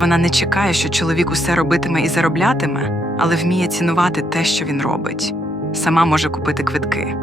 Вона не чекає, що чоловік усе робитиме і зароблятиме, але вміє цінувати те, що він робить. Сама може купити квитки.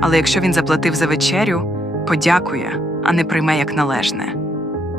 Але якщо він заплатив за вечерю, подякує, а не прийме як належне.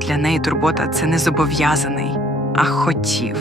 Для неї турбота це не зобов'язаний, а хотів.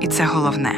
І це головне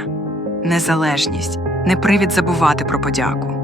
незалежність, не привід забувати про подяку.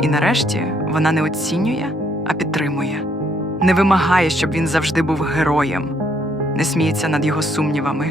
І нарешті вона не оцінює, а підтримує, не вимагає, щоб він завжди був героєм, не сміється над його сумнівами,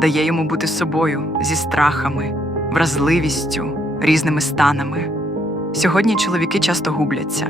дає йому бути собою зі страхами, вразливістю, різними станами. Сьогодні чоловіки часто губляться,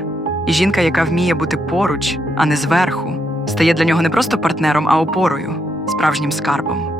і жінка, яка вміє бути поруч, а не зверху, стає для нього не просто партнером, а опорою, справжнім скарбом.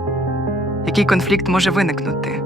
Який конфлікт може виникнути?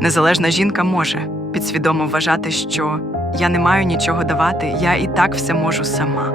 Незалежна жінка може підсвідомо вважати, що я не маю нічого давати, я і так все можу сама.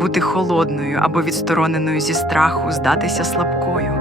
Бути холодною або відстороненою зі страху, здатися слабкою,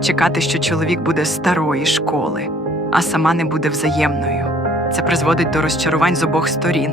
чекати, що чоловік буде старої школи, а сама не буде взаємною. Це призводить до розчарувань з обох сторін,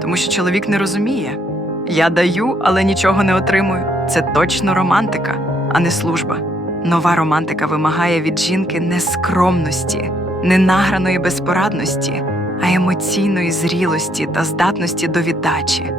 тому що чоловік не розуміє я даю, але нічого не отримую. Це точно романтика, а не служба. Нова романтика вимагає від жінки не скромності, не награної безпорадності, а емоційної зрілості та здатності до віддачі.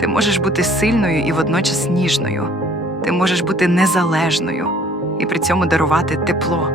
Ти можеш бути сильною і водночас ніжною. Ти можеш бути незалежною і при цьому дарувати тепло.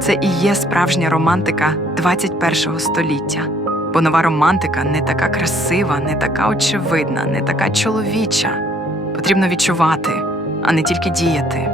Це і є справжня романтика 21 століття. Бо нова романтика не така красива, не така очевидна, не така чоловіча. Потрібно відчувати, а не тільки діяти.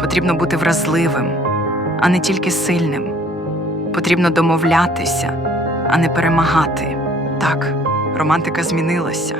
Потрібно бути вразливим, а не тільки сильним. Потрібно домовлятися, а не перемагати. Так, романтика змінилася.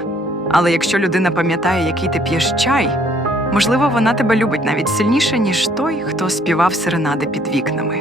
Але якщо людина пам'ятає, який ти п'єш чай, можливо, вона тебе любить навіть сильніше, ніж той, хто співав серенади під вікнами.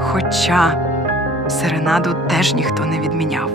Хоча серенаду теж ніхто не відміняв.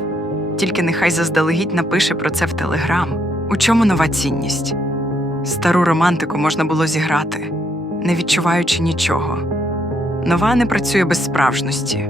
Тільки нехай заздалегідь напише про це в телеграм. У чому нова цінність? Стару романтику можна було зіграти, не відчуваючи нічого. Нова не працює без справжності.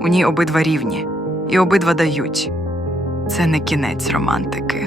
У ній обидва рівні, і обидва дають. Це не кінець романтики,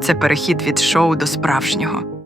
це перехід від шоу до справжнього.